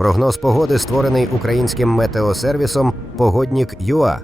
Прогноз погоди створений українським метеосервісом Погоднік ЮА.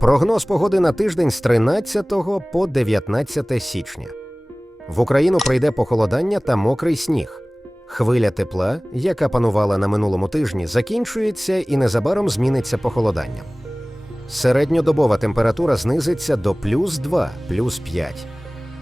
Прогноз погоди на тиждень з 13 по 19 січня. В Україну прийде похолодання та мокрий сніг. Хвиля тепла, яка панувала на минулому тижні, закінчується і незабаром зміниться похолоданням. Середньодобова температура знизиться до плюс 2, плюс 5.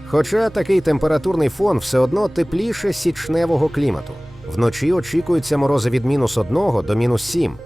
Хоча такий температурний фон все одно тепліше січневого клімату. Вночі очікуються морози від мінус 1 до мінус 7.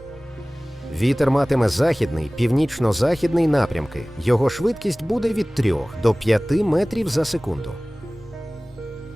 Вітер матиме західний, північно-західний напрямки. Його швидкість буде від 3 до 5 метрів за секунду.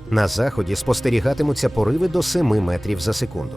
На заході спостерігатимуться пориви до 7 метрів за секунду.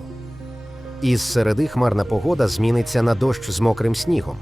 Із середи хмарна погода зміниться на дощ з мокрим снігом.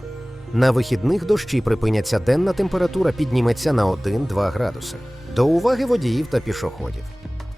На вихідних дощі припиняться денна температура підніметься на 1-2 градуси. До уваги водіїв та пішоходів.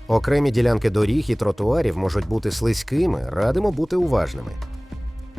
Окремі ділянки доріг і тротуарів можуть бути слизькими, радимо бути уважними.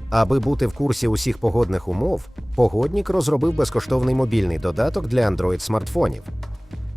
Аби бути в курсі усіх погодних умов, погоднік розробив безкоштовний мобільний додаток для Android смартфонів.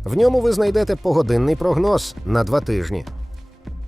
В ньому ви знайдете погодинний прогноз на два тижні.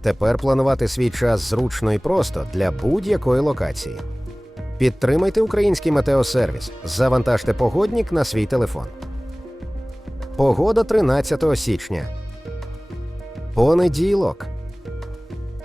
Тепер планувати свій час зручно і просто для будь-якої локації. Підтримайте український метеосервіс. Завантажте погоднік на свій телефон. Погода 13 січня. Понеділок.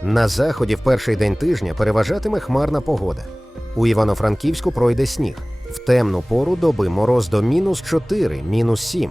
На заході в перший день тижня переважатиме хмарна погода. У Івано-Франківську пройде сніг. В темну пору доби мороз до мінус 4, мінус 7.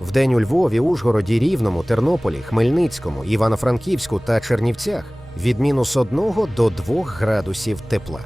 Вдень у Львові, Ужгороді, Рівному, Тернополі, Хмельницькому, Івано-Франківську та Чернівцях від мінус 1 до 2 градусів тепла.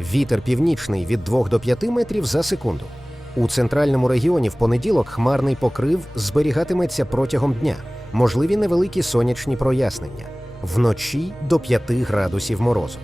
Вітер північний від 2 до 5 метрів за секунду. У центральному регіоні в понеділок хмарний покрив зберігатиметься протягом дня, можливі невеликі сонячні прояснення, вночі до 5 градусів морозу.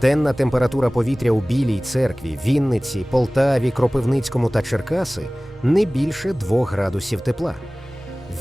Денна температура повітря у Білій церкві, Вінниці, Полтаві, Кропивницькому та Черкаси не більше 2 градусів тепла.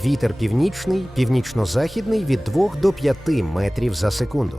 Вітер північний, північно-західний від 2 до 5 метрів за секунду.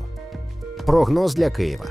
Прогноз для Києва.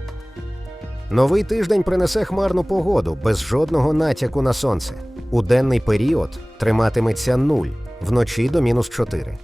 Новий тиждень принесе хмарну погоду без жодного натяку на сонце. У денний період триматиметься 0, вночі до мінус 4.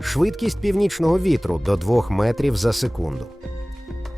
Швидкість північного вітру до 2 метрів за секунду.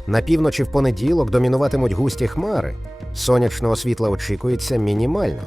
На півночі в понеділок домінуватимуть густі хмари. Сонячного світла очікується мінімально.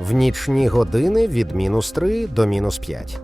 В нічні години від мінус 3 до мінус 5.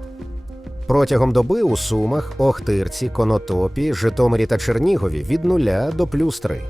Протягом доби у Сумах, Охтирці, Конотопі, Житомирі та Чернігові від 0 до плюс 3.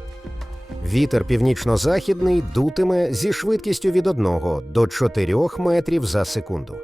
Вітер північно-західний дутиме зі швидкістю від 1 до 4 метрів за секунду.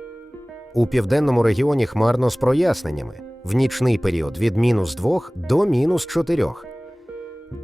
У південному регіоні хмарно з проясненнями. В нічний період від мінус 2 до мінус 4.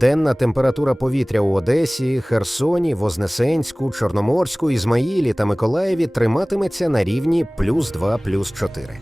Денна температура повітря у Одесі, Херсоні, Вознесенську, Чорноморську, Ізмаїлі та Миколаєві триматиметься на рівні плюс 2 плюс 4.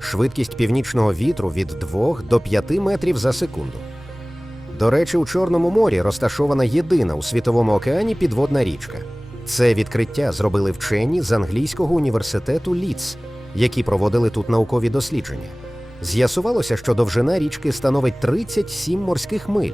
Швидкість північного вітру від 2 до 5 метрів за секунду. До речі, у Чорному морі розташована єдина у світовому океані підводна річка. Це відкриття зробили вчені з англійського університету Ліц, які проводили тут наукові дослідження. З'ясувалося, що довжина річки становить 37 морських миль,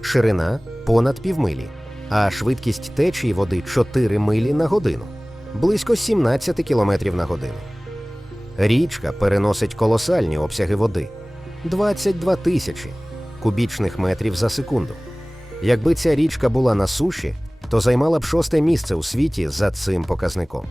ширина понад півмилі, а швидкість течії води 4 милі на годину, близько 17 км на годину. Річка переносить колосальні обсяги води 22 тисячі кубічних метрів за секунду. Якби ця річка була на суші, то займала б шосте місце у світі за цим показником.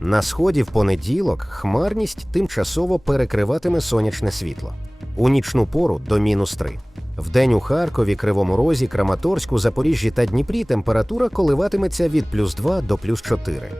На сході в понеділок хмарність тимчасово перекриватиме сонячне світло у нічну пору до мінус 3. Вдень у Харкові, Кривому Розі, Краматорську, Запоріжжі та Дніпрі температура коливатиметься від плюс 2 до плюс 4.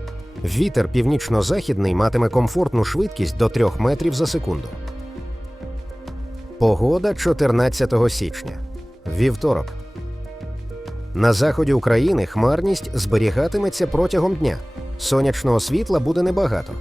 Вітер північно-західний матиме комфортну швидкість до 3 метрів за секунду. Погода 14 січня. Вівторок. На заході України хмарність зберігатиметься протягом дня. Сонячного світла буде небагато.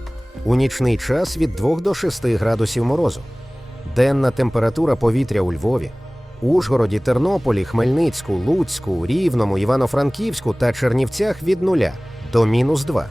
У нічний час від 2 до 6 градусів морозу. Денна температура повітря у Львові, Ужгороді, Тернополі, Хмельницьку, Луцьку, Рівному, Івано-Франківську та Чернівцях від 0 до мінус 2.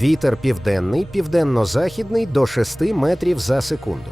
Вітер південний, південно-західний до 6 метрів за секунду.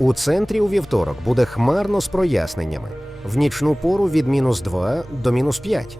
У центрі у вівторок буде хмарно з проясненнями. В нічну пору від мінус 2 до мінус 5.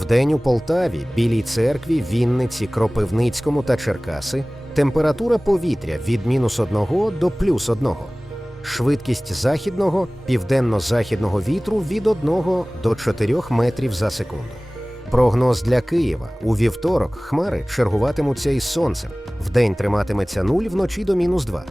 Вдень у Полтаві, Білій церкві, Вінниці, Кропивницькому та Черкаси температура повітря від мінус 1 до плюс 1. Швидкість західного південно-західного вітру від 1 до 4 метрів за секунду. Прогноз для Києва у вівторок хмари чергуватимуться із сонцем. Вдень триматиметься 0, вночі до мінус 2.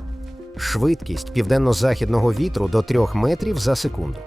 Швидкість південно-західного вітру до 3 метрів за секунду.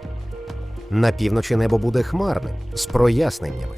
На півночі небо буде хмарним з проясненнями.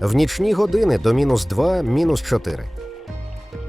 В нічні години до мінус 2, мінус 4.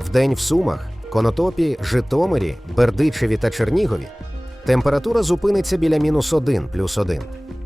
Вдень в Сумах, Конотопі, Житомирі, Бердичеві та Чернігові температура зупиниться біля мінус 1 плюс 1.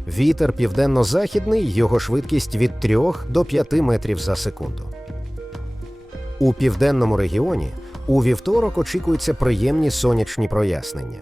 Вітер південно-західний, його швидкість від 3 до 5 метрів за секунду. У південному регіоні у вівторок очікуються приємні сонячні прояснення.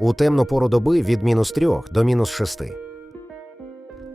У темну пору доби від мінус 3 до мінус 6.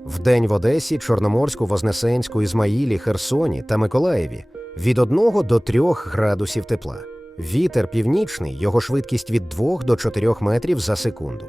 Вдень в Одесі, Чорноморську, Вознесенську, Ізмаїлі, Херсоні та Миколаєві від 1 до 3 градусів тепла. Вітер північний, його швидкість від 2 до 4 метрів за секунду.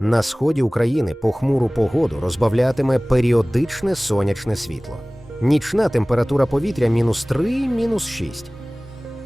На сході України похмуру погоду розбавлятиме періодичне сонячне світло. Нічна температура повітря мінус 3, мінус 6.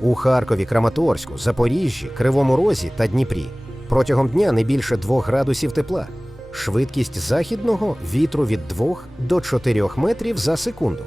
У Харкові, Краматорську, Запоріжжі, Кривому Розі та Дніпрі протягом дня не більше 2 градусів тепла. Швидкість західного вітру від 2 до 4 метрів за секунду.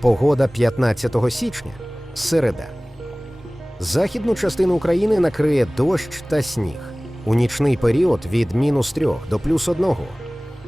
Погода 15 січня середа. Західну частину України накриє дощ та сніг. У нічний період від мінус 3 до плюс 1.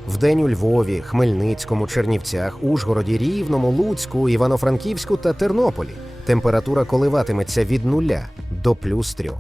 Вдень у Львові, Хмельницькому, Чернівцях, Ужгороді, Рівному, Луцьку, Івано-Франківську та Тернополі температура коливатиметься від 0 до плюс 3.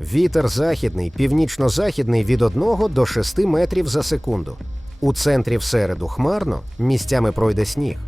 Вітер західний, північно-західний від 1 до 6 метрів за секунду. У центрі в середу хмарно, місцями пройде сніг.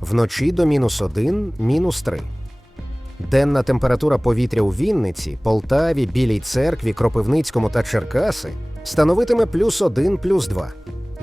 Вночі до мінус 1, мінус 3. Денна температура повітря у Вінниці, Полтаві, Білій церкві, Кропивницькому та Черкаси становитиме плюс 1, плюс 2.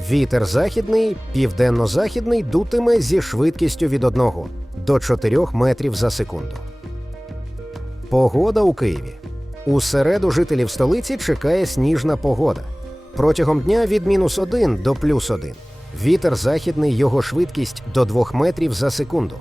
Вітер західний, південно-західний дутиме зі швидкістю від 1 до 4 метрів за секунду. Погода у Києві. У середу жителів столиці чекає сніжна погода. Протягом дня від мінус 1 до плюс 1. Вітер західний, його швидкість до 2 метрів за секунду.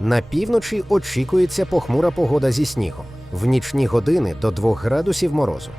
На півночі очікується похмура погода зі снігом. В нічні години до 2 градусів морозу.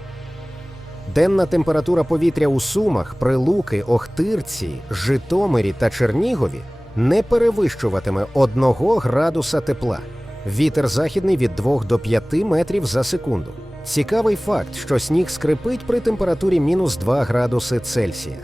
Денна температура повітря у Сумах, Прилуки, Охтирці, Житомирі та Чернігові не перевищуватиме 1 градуса тепла. Вітер західний від 2 до 5 метрів за секунду. Цікавий факт, що сніг скрипить при температурі мінус 2 градуси Цельсія.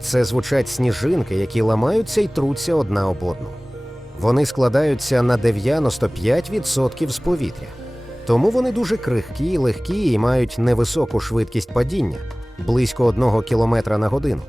Це звучать сніжинки, які ламаються й труться одна об одну. Вони складаються на 95% з повітря. Тому вони дуже крихкі, легкі і мають невисоку швидкість падіння близько 1 км на годину.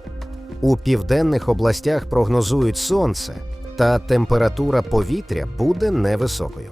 У південних областях прогнозують сонце, та температура повітря буде невисокою.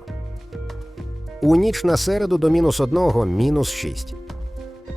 У ніч на середу до мінус 1 мінус 6.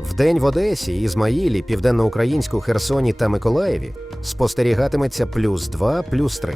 Вдень в Одесі, Ізмаїлі, Південноукраїнську, Херсоні та Миколаєві спостерігатиметься плюс 2, плюс 3.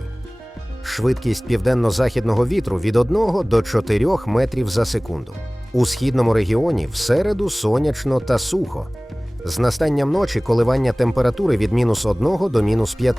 Швидкість південно-західного вітру від 1 до 4 метрів за секунду. У східному регіоні в середу сонячно та сухо. З настанням ночі коливання температури від мінус 1 до мінус 5.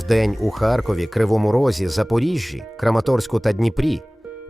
Вдень у Харкові, Кривому Розі, Запоріжжі, Краматорську та Дніпрі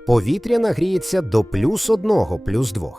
повітря нагріється до плюс 1, плюс 2.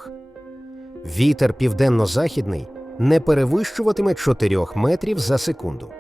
Вітер південно-західний не перевищуватиме 4 метрів за секунду.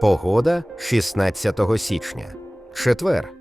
Погода 16 січня. Четвер.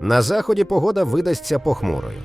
На заході погода видасться похмурою.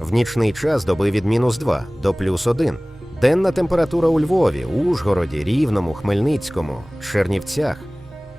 В нічний час доби від мінус 2 до плюс 1. Денна температура у Львові, Ужгороді, Рівному, Хмельницькому, Чернівцях,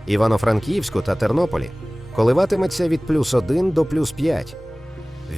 Івано-Франківську та Тернополі коливатиметься від плюс 1 до плюс 5.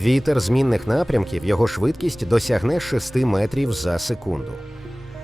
Вітер змінних напрямків його швидкість досягне 6 метрів за секунду.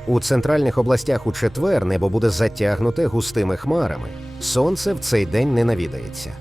У центральних областях у четвер небо буде затягнуте густими хмарами. Сонце в цей день не навідається.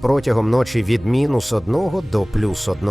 Протягом ночі від мінус 1 до плюс 1.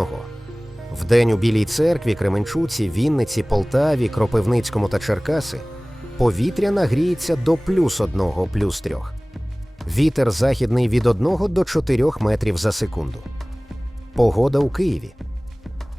Вдень у Білій церкві, Кременчуці, Вінниці, Полтаві, Кропивницькому та Черкаси повітря нагріється до плюс 1, плюс 3. Вітер західний від 1 до 4 метрів за секунду. Погода у Києві.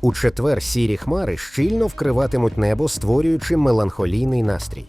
У четвер сірі хмари щільно вкриватимуть небо, створюючи меланхолійний настрій.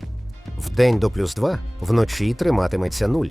Вдень до плюс 2, вночі триматиметься нуль.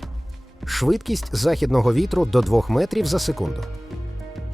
Швидкість західного вітру до 2 метрів за секунду.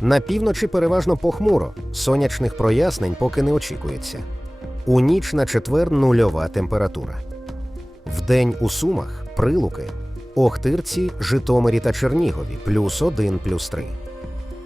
На півночі переважно похмуро, сонячних прояснень поки не очікується. У ніч на четвер нульова температура. Вдень у Сумах прилуки, Охтирці, Житомирі та Чернігові плюс 1, плюс 3.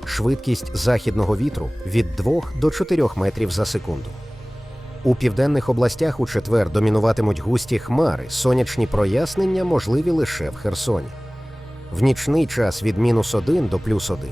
Швидкість західного вітру від 2 до 4 метрів за секунду. У південних областях у четвер домінуватимуть густі хмари, сонячні прояснення можливі лише в Херсоні. В нічний час від мінус 1 до плюс 1.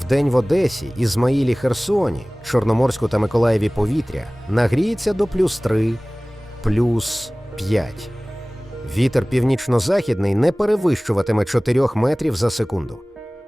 Вдень в Одесі, Ізмаїлі, Херсоні, Чорноморську та Миколаєві повітря нагріється до плюс 3, плюс 5. Вітер північно-західний не перевищуватиме 4 метрів за секунду.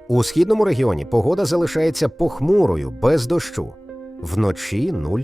У східному регіоні погода залишається похмурою, без дощу. Вночі нуль.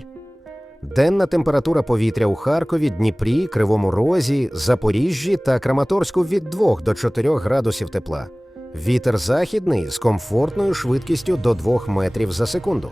Денна температура повітря у Харкові, Дніпрі, Кривому Розі, Запоріжжі та Краматорську від 2 до 4 градусів тепла. Вітер західний з комфортною швидкістю до 2 метрів за секунду.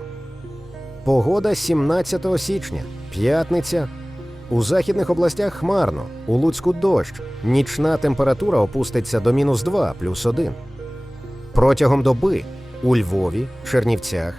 Погода 17 січня, п'ятниця. У західних областях хмарно, у Луцьку дощ. Нічна температура опуститься до мінус 2 плюс 1. Протягом доби у Львові, Чернівцях,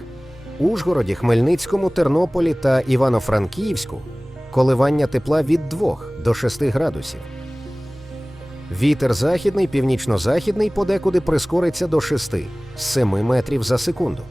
Ужгороді, Хмельницькому, Тернополі та Івано-Франківську коливання тепла від 2 до 6 градусів. Вітер західний, північно-західний подекуди прискориться до 6 7 метрів за секунду.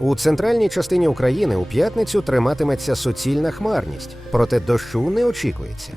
У центральній частині України у п'ятницю триматиметься суцільна хмарність, проте дощу не очікується.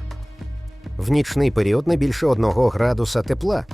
В нічний період не більше 1 градуса тепла.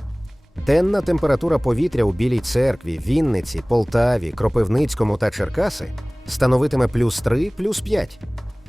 Денна температура повітря у Білій церкві, Вінниці, Полтаві, Кропивницькому та Черкаси становитиме плюс 3, плюс 5.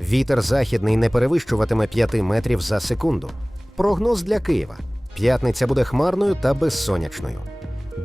Вітер західний не перевищуватиме 5 метрів за секунду. Прогноз для Києва. П'ятниця буде хмарною та безсонячною.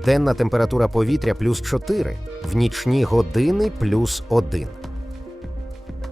Денна температура повітря плюс 4, в нічні години плюс 1.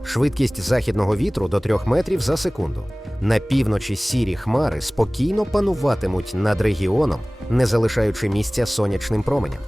Швидкість західного вітру до 3 метрів за секунду. На півночі сірі хмари спокійно пануватимуть над регіоном, не залишаючи місця сонячним променям.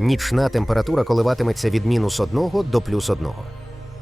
Нічна температура коливатиметься від мінус 1 до плюс 1.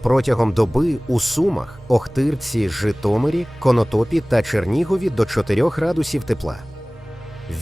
Протягом доби у Сумах, Охтирці, Житомирі, Конотопі та Чернігові до 4 градусів тепла.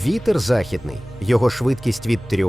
Вітер західний, його швидкість від 3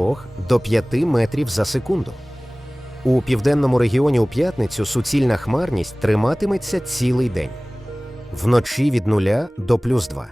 до 5 метрів за секунду. У південному регіоні у п'ятницю суцільна хмарність триматиметься цілий день. Вночі від 0 до плюс 2.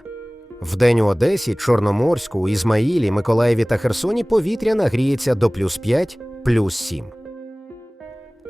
Вдень у Одесі, Чорноморську, Ізмаїлі, Миколаєві та Херсоні повітря нагріється до плюс 5, плюс 7.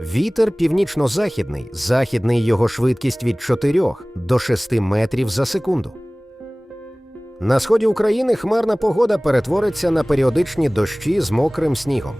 Вітер північно-західний, західний його швидкість від 4 до 6 метрів за секунду. На сході України хмарна погода перетвориться на періодичні дощі з мокрим снігом.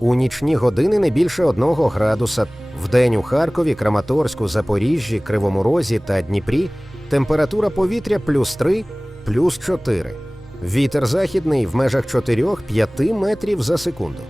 У нічні години не більше 1 градуса. Вдень у Харкові, Краматорську, Запоріжжі, Кривому Розі та Дніпрі температура повітря плюс 3, плюс 4. Вітер західний в межах 4-5 метрів за секунду.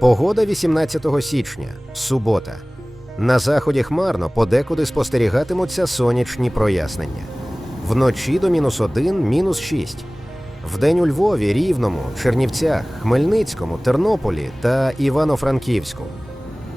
Погода 18 січня. Субота. На заході хмарно подекуди спостерігатимуться сонячні прояснення. Вночі до мінус 1, мінус 6. Вдень у Львові, Рівному, Чернівцях, Хмельницькому, Тернополі та Івано-Франківську.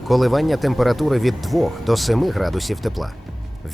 Коливання температури від 2 до 7 градусів тепла.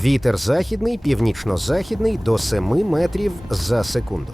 Вітер західний, північно-західний до 7 метрів за секунду.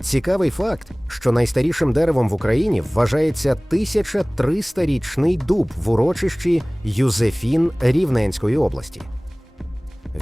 Цікавий факт, що найстарішим деревом в Україні вважається 1300-річний дуб в урочищі Юзефін Рівненської області.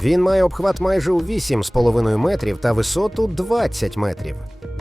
Він має обхват майже у 8,5 метрів та висоту 20 метрів.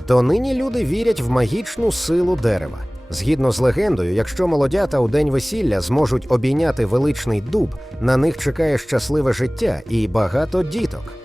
Донині люди вірять в магічну силу дерева. Згідно з легендою, якщо молодята у день весілля зможуть обійняти величний дуб, на них чекає щасливе життя і багато діток.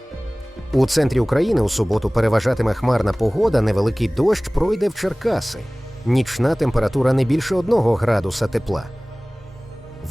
У центрі України у суботу переважатиме хмарна погода, невеликий дощ пройде в Черкаси. Нічна температура не більше 1 градуса тепла.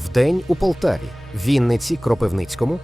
Вдень у Полтаві, Вінниці, Кропивницькому,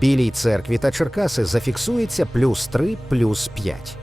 Білій церкві та Черкаси зафіксується плюс 3, плюс 5.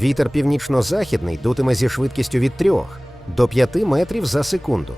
Вітер північно-західний дутиме зі швидкістю від 3 до 5 метрів за секунду.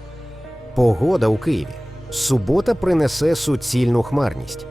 Погода у Києві. Субота принесе суцільну хмарність.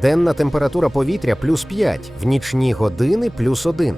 Денна температура повітря плюс 5, в нічні години плюс 1.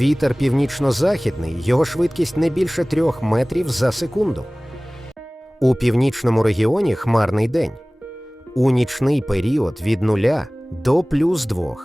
Вітер північно-західний, його швидкість не більше 3 метрів за секунду. У північному регіоні хмарний день. У нічний період від 0 до плюс 2.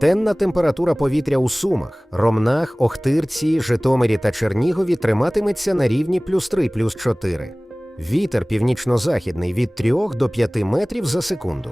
Денна температура повітря у Сумах, Ромнах, Охтирці, Житомирі та Чернігові триматиметься на рівні плюс 3 плюс 4. Вітер північно-західний від 3 до 5 метрів за секунду.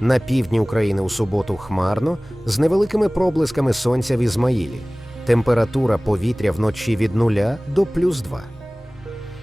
На півдні України у суботу хмарно з невеликими проблисками сонця в Ізмаїлі. Температура повітря вночі від 0 до плюс 2.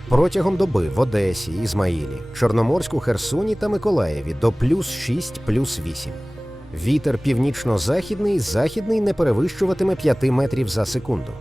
Протягом доби в Одесі, Ізмаїлі, Чорноморську, Херсоні та Миколаєві до плюс 6, плюс 8. Вітер північно-західний, західний не перевищуватиме 5 метрів за секунду.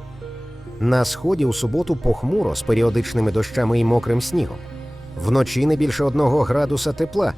На сході у суботу похмуро з періодичними дощами і мокрим снігом. Вночі не більше 1 градуса тепла.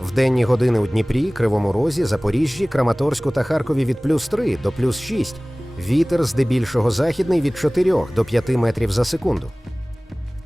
В денні години у Дніпрі, Кривому Розі, Запоріжжі, Краматорську та Харкові від плюс 3 до плюс 6. Вітер здебільшого західний від 4 до 5 метрів за секунду.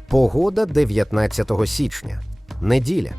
Погода 19 січня. Неділя.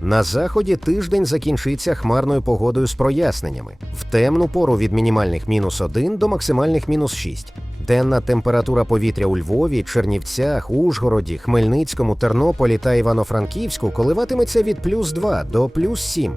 На заході тиждень закінчиться хмарною погодою з проясненнями. В темну пору від мінімальних мінус 1 до максимальних мінус 6. Денна температура повітря у Львові, Чернівцях, Ужгороді, Хмельницькому, Тернополі та Івано-Франківську коливатиметься від плюс 2 до плюс 7.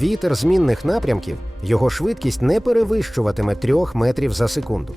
Вітер змінних напрямків, його швидкість не перевищуватиме 3 метрів за секунду.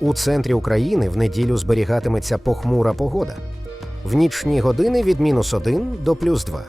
У центрі України в неділю зберігатиметься похмура погода. В нічні години від мінус 1 до плюс 2.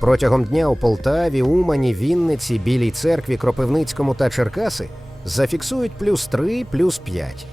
Протягом дня у Полтаві, Умані, Вінниці, Білій церкві, Кропивницькому та Черкаси зафіксують плюс 3, плюс 5.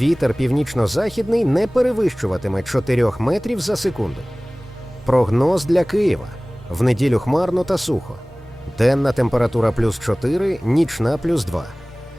Вітер північно-західний не перевищуватиме 4 метрів за секунду. Прогноз для Києва. В неділю хмарно та сухо. Денна температура плюс 4, нічна плюс 2.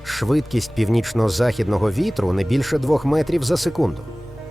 Швидкість північно-західного вітру не більше 2 метрів за секунду.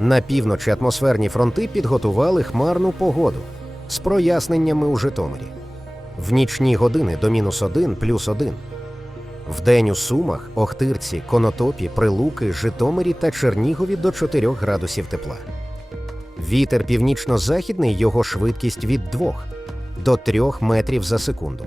На півночі атмосферні фронти підготували хмарну погоду з проясненнями у Житомирі. В нічні години до мінус 1 плюс 1. Вдень у Сумах, Охтирці, Конотопі, Прилуки, Житомирі та Чернігові до 4 градусів тепла. Вітер північно-західний, його швидкість від 2 до 3 метрів за секунду.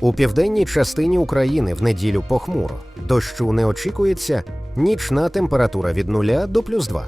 У південній частині України в неділю похмуро. Дощу не очікується, нічна температура від 0 до плюс 2.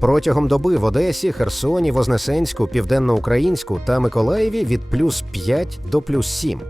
Протягом доби в Одесі, Херсоні, Вознесенську, Південноукраїнську та Миколаєві від плюс 5 до плюс 7.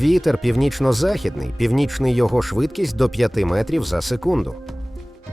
Вітер північно-західний, північний його швидкість до 5 метрів за секунду.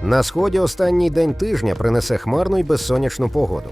На сході останній день тижня принесе хмарну й безсонячну погоду.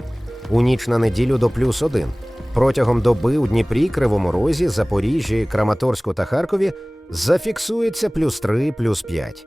У ніч на неділю до плюс 1. Протягом доби у Дніпрі, Кривому Розі, Запоріжжі, Краматорську та Харкові зафіксується плюс 3, плюс 5.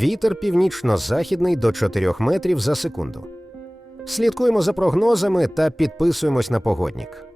Вітер північно-західний до 4 метрів за секунду. Слідкуємо за прогнозами та підписуємось на погоднік.